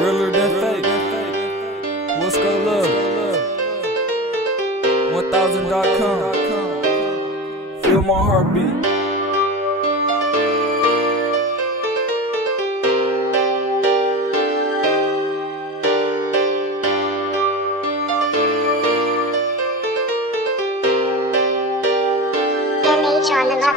Realer than fake. What's good love? 1000.com. Feel my heartbeat.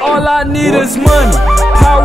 All I need is money, power,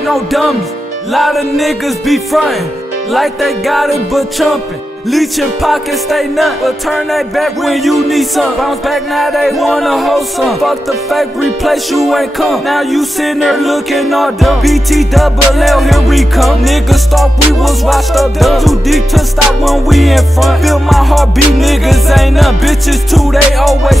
no dummies. Lot of niggas be frontin' like they got it but chumpin'. Leechin' pockets, stay nut, but turn that back when you need some. Bounce back now, they wanna hold some. Fuck the fake, replace you ain't come. Now you sitting there looking all dumb. BT double L, here we come. Niggas thought we was washed up dumb. Too deep to stop when we in front. Feel my heart beat, niggas ain't none. Bitches too, they always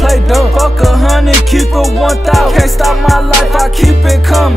play dumb. Fuck a hundred, keep it one thousand. Can't stop my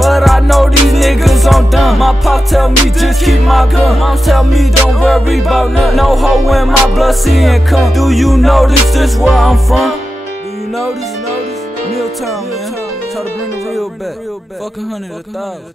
But I know these niggas on dumb. My pop tell me just keep my gun. Mom tell me don't worry about nothing. No hoe in my blood, seeing come. Do you notice this where I'm from? Do you notice? Notice? Milltown, man. Try to bring the real back. Fuck a hundred, a thousand.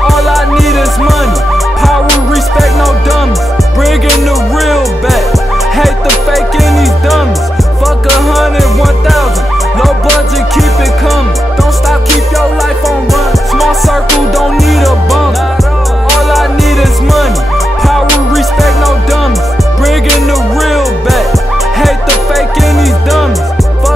All I need is money, power, respect,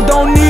don't need